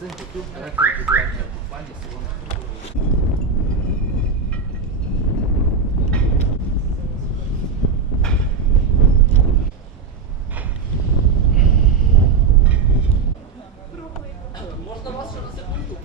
Максим Петюк, директор будівельної компанії село Структури. Можна вас ще на секунду?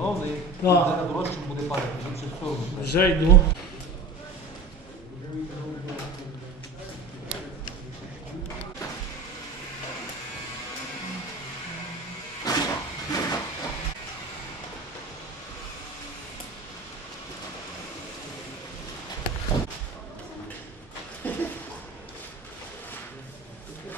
Шановний, шановний, Да. де на буде падати, щоб все. В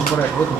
сторону. Вже йду.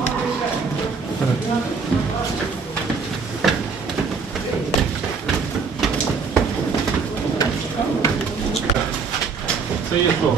Це є що нас?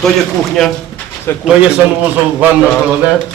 То є кухня, Це то є санвузол, ванна, туалет,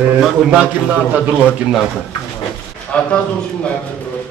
е, одна кімната, друга кімната. А та зовсім інакша трошки.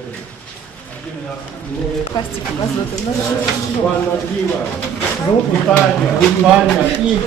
Показувати. Ванна зліва, вітальня, купальня і...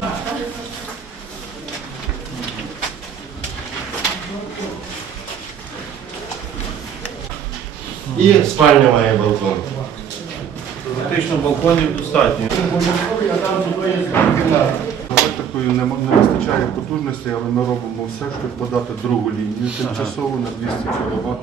І спальня має балкон. Фактично балконів достатньо. Електрикою не, не вистачає потужності, але ми робимо все, щоб подати другу лінію тимчасово на 200 кВт.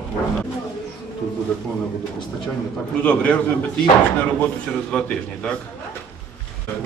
Тут буде повне водопостачання. Так Ну добре, я розумію, БТІ почне роботу через два тижні, так?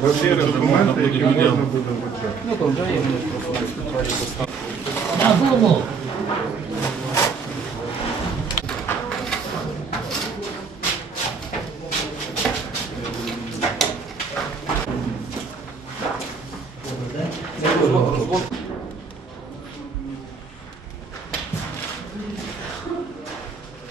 Квартири, документи, які можна буде вивчати. Ну, то вже є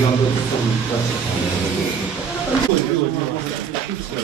이런 것도 좀 같이 в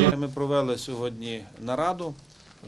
них Ми провели сьогодні нараду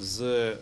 з е,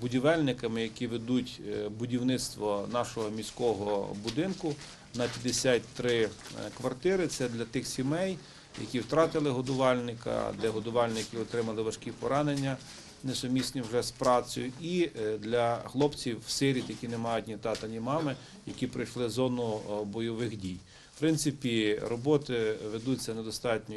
будівельниками, які ведуть е, будівництво нашого міського будинку на 53 квартири. Це для тих сімей, які втратили годувальника, для годувальників отримали важкі поранення, несумісні вже з працею, і е, для хлопців сиріт, які не мають ні тата, ні мами, які пройшли зону е, бойових дій. В принципі, роботи ведуться на достатньо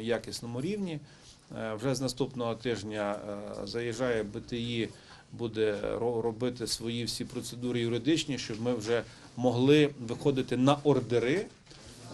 якісному рівні. Е, Вже з наступного тижня заїжджає БТІ, буде ро- робити свої всі процедури юридичні, щоб ми вже могли виходити на ордери.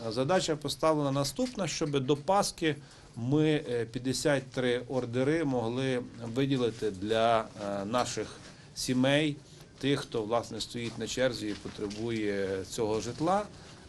Е, Задача поставлена наступна, щоб до Пасхи ми е, 53 ордери могли виділити для е, наших сімей, тих, хто власне стоїть на черзі і потребує цього житла.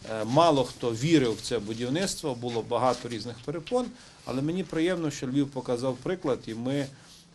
Е, Мало хто вірив в це будівництво, було багато різних перепон, але мені приємно, що Львів показав приклад, і ми е,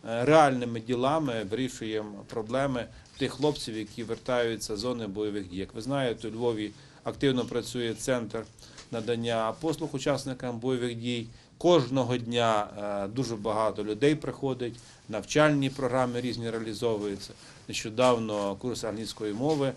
реальними ділами вирішуємо проблеми тих хлопців, які вертаються з зони бойових дій. Як ви знаєте, у Львові активно працює центр надання послуг учасникам бойових дій. Кожного дня е, дуже багато людей приходить, навчальні програми різні реалізовуються. Нещодавно курс англійської мови.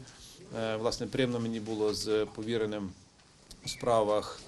Е, Власне, приємно мені було з повіреним у справах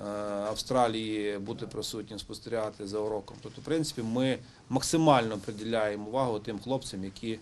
е, Австралії бути присутнім, спостерігати за уроком. Тобто, в принципі, ми максимально приділяємо увагу тим хлопцям, які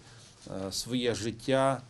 своє життя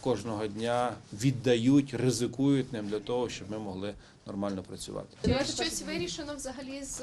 кожного дня віддають, ризикують ним для того, щоб ми могли нормально працювати. Чи щось вирішено взагалі з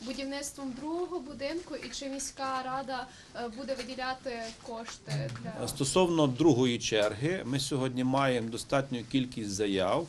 будівництвом другого будинку, і чи міська рада е, буде виділяти кошти для Стосовно другої черги, ми сьогодні маємо достатню кількість заяв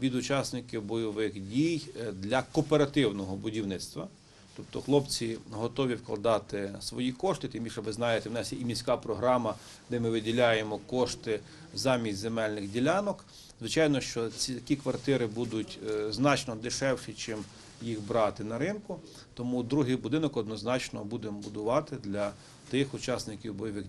від учасників бойових дій е, для кооперативного будівництва. Тобто хлопці готові вкладати свої кошти. Тим більше ви знаєте, в нас є і міська програма, де ми виділяємо кошти замість земельних ділянок. Звичайно, що ці такі квартири будуть е, значно дешевші, чим їх брати на ринку. Тому другий будинок однозначно будемо будувати для тих учасників бойових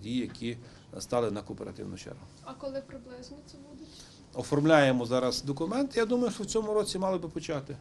дій, які стали на кооперативну чергу. а коли приблизно це буде? Оформляємо зараз документи. Я думаю, що в цьому році мали би почати.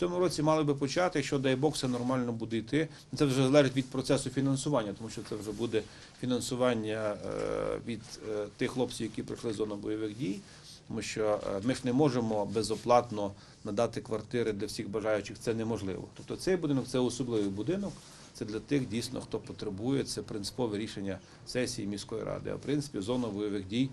Цьому році мали би почати, якщо дай Бог, все нормально буде йти. Це вже залежить від процесу фінансування, тому що це вже буде фінансування е, від е, тих хлопців, які пройшли зону бойових дій. Тому що е, ми ж не можемо безоплатно надати квартири для всіх бажаючих. Це неможливо. Тобто цей будинок це особливий будинок. Це для тих дійсно, хто потребує. Це принципове рішення сесії міської ради. А в принципі, зону бойових дій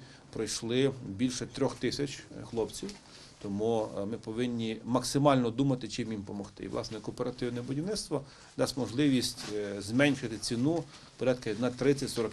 пройшли більше трьох тисяч хлопців. Тому е, ми повинні максимально думати, чим їм допомогти. І власне кооперативне будівництво дасть можливість е, зменшити ціну порядка на 30-40%.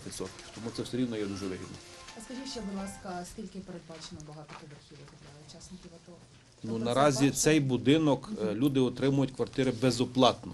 Тому це все рівно є дуже вигідно. А скажіть ще, будь ласка, скільки передбачено багатоповерхівок для учасників АТО? Ну Тобто наразі цей будинок е, люди отримують квартири безоплатно.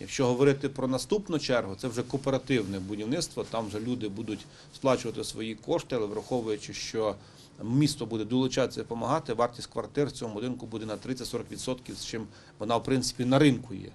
Якщо говорити про наступну чергу, це вже кооперативне будівництво. Там вже люди будуть сплачувати свої кошти, але враховуючи, що місто буде долучатися допомагати, вартість квартир в цьому будинку буде на 30-40%, з чим вона в принципі на ринку є.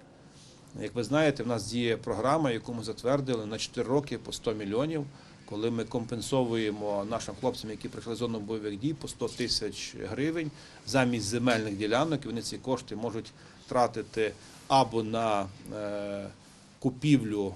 Як ви знаєте, в нас діє програма, яку ми затвердили на 4 роки по 100 мільйонів, коли ми компенсовуємо нашим хлопцям, які прийшли в зону бойових дій, по 100 тисяч гривень замість земельних ділянок. І вони ці кошти можуть тратити або на е, купівлю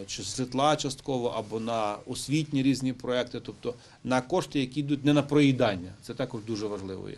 е, чи житла частково, або на освітні різні проекти, тобто на кошти, які йдуть не на проїдання. Це також дуже важливо є.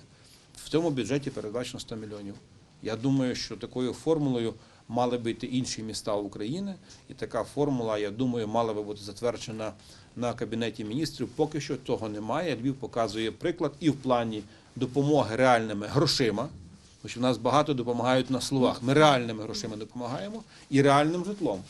В цьому бюджеті передбачено 100 мільйонів. Я думаю, що такою формулою мали би йти інші міста України, і така формула, я думаю, мала би бути затверджена на кабінеті міністрів. Поки що того немає. Львів показує приклад і в плані допомоги реальними грошима. Тому що в нас багато допомагають на словах. Ми реальними грошима допомагаємо і реальним житлом.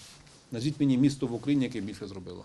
Назвіть мені місто в Україні, яке більше зробило.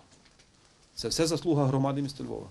Це все заслуга громади міста Львова.